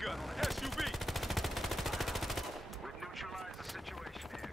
gun on an SUV. We've neutralized the situation here.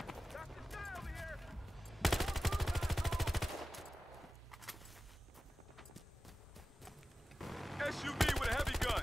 SUV with a heavy gun.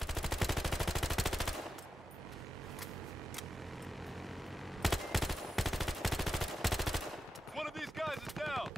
One of these guys is down.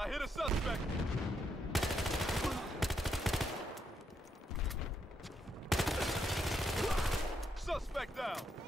I hit a suspect. Suspect down.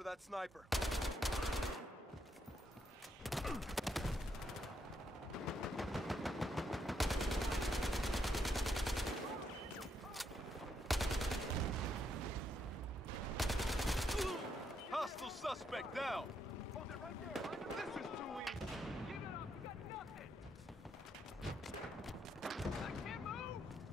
For that sniper. Hostile suspect down.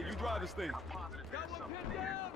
Okay, you drive this thing. I'm positive there's something down.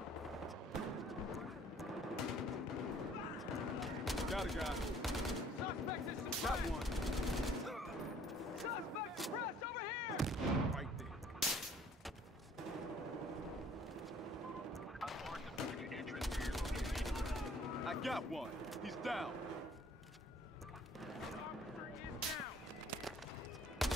Got a guy. Suspect is Got one. Suspect suppressed over here! Right there. I'm marked the target entrance to your location. I got one. He's down.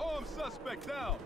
Armed suspect down.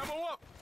Ammo up!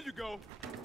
Here you go.